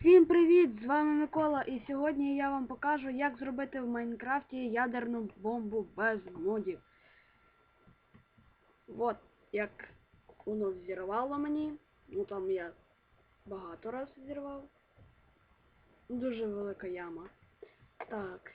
Всім привіт! З вами Микола і сьогодні я вам покажу, як зробити в Майнкрафті ядерну бомбу без модів. От як воно зірвало мені. Ну там я багато раз зірвав. Дуже велика яма. Так.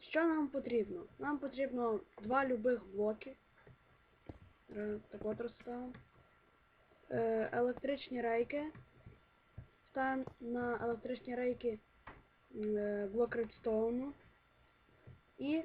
Що нам потрібно? Нам потрібно два любих блоки. Е, Так от розставимо. Е, електричні рейки. Ставимо на електричні рейки е, блок редстоуну. І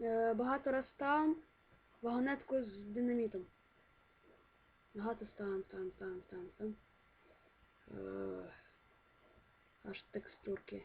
е, багато раз ставимо вагонетку з динамітом. Багато ставимо, ставимо, ставимо, ставимо, ставимо. Е, аж текстурки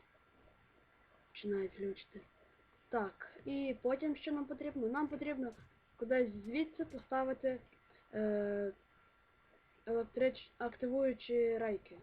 починають глючити. Так, і потім що нам потрібно? Нам потрібно кудись звідси поставити е, електрич... активуючі рейки.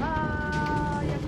А, як.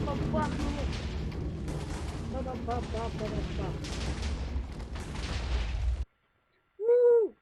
У!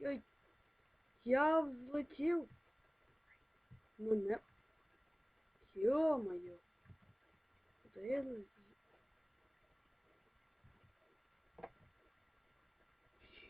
Ой, я взлетів. Мене. Ё-моё. Летів?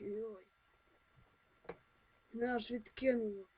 Йой. Мене аж відкинуло.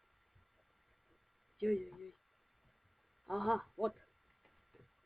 Йой-йой-йой. Ага, от.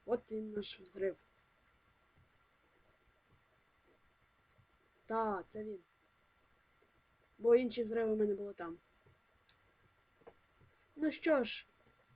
От він наш взрив. Та, це він. Бо інші зриви в мене було там. Ну що ж,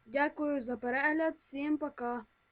дякую за перегляд, всім пока.